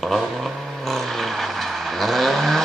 ああ。